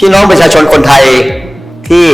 พี่น้องประชาชนคนไทยที่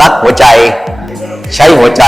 รักหัวใจ ใช้หัวใจ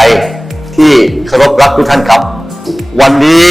ที่เคารพรักทุกท่านครับ วันนี้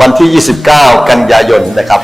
วันที่ 29 กันยายนนะครับ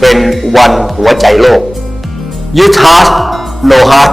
เป็นวันหัวใจโลก You Heart No Heart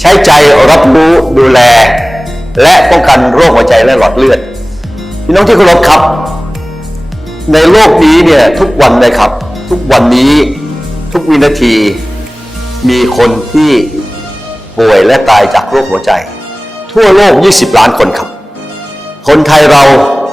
ใช้ใจรับรู้ดูแล และป้องกันโรคหัวใจและหลอดเลือด พี่น้องที่เคารพครับ ในโลกนี้เนี่ยทุกวันเลยครับ ทุกวันนี้ทุกวินาที มีคนที่ป่วยและตายจากโรคหัวใจ ทั่วโลก 20 ล้านคนครับ คนไทยเรา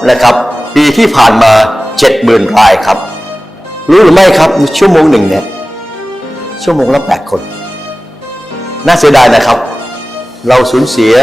นะครับ ปีที่ผ่านมา 70,000 รายครับ รู้หรือไม่ครับชั่วโมงหนึ่งเนี่ยชั่วโมงละ8คน น่าเสียดายนะครับ เราสูญเสีย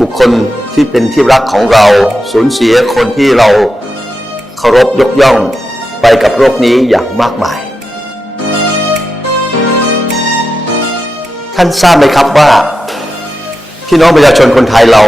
บุคคลที่เป็นที่รักของเราสูญเสียคนที่เราเคารพยกย่องไปกับโรคนี้อย่างมากมายานทราบไหมครับว่าพี่น้องประชาชนคนไทยเรา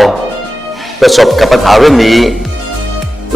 ประสบกับปัญหาเรื่องนี้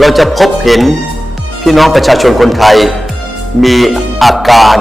เราจะพบเห็นพี่น้องประชาชนคนไทย มีอาการ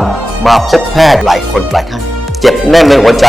มาพบแพทย์หลายคนหลายท่าน เจ็บแน่นในหัวใจ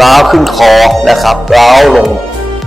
ร้าวขึ้นคอนะครับร้าวลง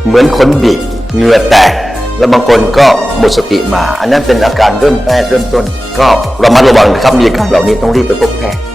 เหมือนคนบีบเหงื่อแตก แล้วบางคนก็หมดสติมา อันนั้นเป็นอาการเริ่มแรกเริ่มต้น ก็ระมัดระวังนะครับมีอาการเหล่านี้ต้องรีบไปพบแพทย์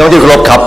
น้องที่เคารพครับ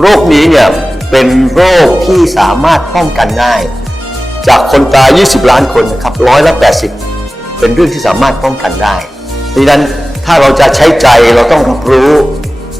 โรคนี้เนี่ยเป็นโรคที่สามารถป้องกันได้จากคนตาย 20 ล้านคนนะครับร้อยละ80 เป็นเรื่องที่สามารถป้องกันได้ดังนั้นถ้าเราจะใช้ใจเราต้องรับรู้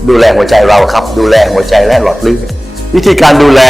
ดูแลหัวใจเราครับ ดูแลหัวใจและหลอดเลือดวิธีการดูแล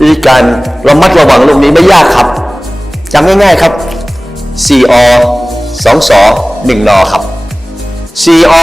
วิธีการระมัดระวังโรคนี้ไม่ยากครับจำง่ายๆครับ 4 อ 2ส1นครับ 4 อ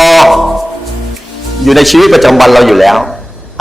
อยู่ในชีวิตประจำวันเราอยู่แล้ว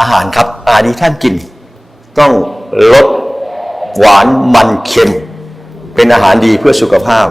อาหารครับ อาหารที่ท่านกิน ต้องลดหวานมันเค็ม เป็นอาหารดีเพื่อสุขภาพ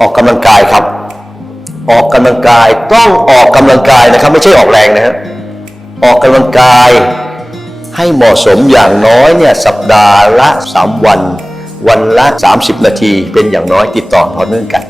ออกกำลังกายครับ ออกกำลังกายต้องออกกำลังกายนะครับ ไม่ใช่ออกแรงนะฮะออกกำลังกายให้เหมาะสมอย่างน้อยเนี่ยสัปดาห์ละ 3 วัน วันละ 30 นาทีเป็นอย่างน้อยติดต่อต่อเนื่องกัน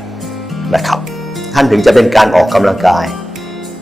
นะครับ ท่านถึงจะเป็นการออกกำลังกาย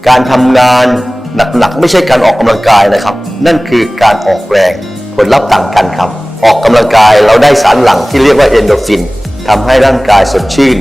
การทำงาน หนักๆไม่ใช่การออกกำลังกายนะครับ นั่นคือการออกแรงผลลัพธ์ต่างกันครับ ออกกำลังกายเราได้สารหลั่งที่เรียกว่าเอนโดรฟินทำให้ร่างกายสดชื่น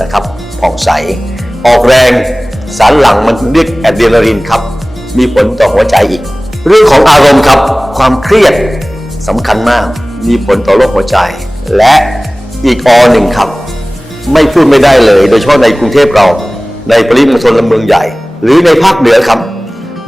นะครับผ่องใส ออกแรงสารหลั่งมันเรียกแอดรีนาลินครับ มีผลต่อหัวใจอีก เรื่องของอารมณ์ครับ ความเครียดสำคัญมาก มีผลต่อโรคหัวใจ และอีกอหนึ่งครับ ไม่พูดไม่ได้เลย โดยเฉพาะในกรุงเทพเรา ในปริมณฑลละเมืองใหญ่ หรือในภาคเหนือครับ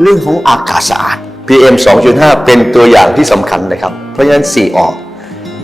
เรื่องของอากาศสะอาด PM 2.5 เป็นตัวอย่างที่สำคัญนะครับ เพราะฉะนั้น4ออก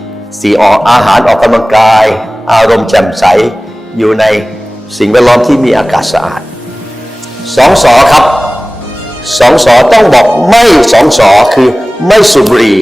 4ออกอาหารออกกำลังกาย อารมณ์แจ่มใสอยู่ในสิ่งแวดล้อมที่มีอากาศสะอาด2สอครับสองสอต้องบอกไม่สองสอคือไม่สูบบุหรี่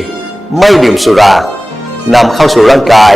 ไม่ดื่มสุรานำเข้าสู่ร่างกาย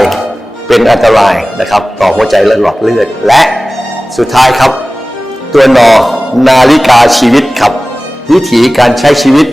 เป็นอันตรายนะครับ ต่อหัวใจและหลอดเลือดและสุดท้ายครับ ตัวนอนาฬิกาชีวิตครับ วิถีการใช้ชีวิต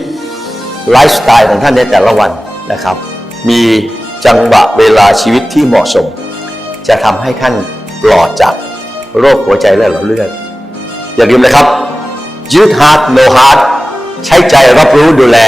ไลฟ์สไตล์ของท่านในแต่ละวันนะครับ มีจังหวะเวลาชีวิตที่เหมาะสม จะทำให้ท่านปลอดจากโรคหัวใจและหลอดเลือดอย่าลืมนะครับยืดฮาร์ดโนฮาร์ดใช้ใจรับรู้ดูแล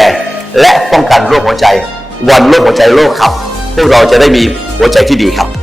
และป้องกันโรคหัวใจ วันโรคหัวใจโลกครับ พวกเราจะได้มีหัวใจที่ดีครับ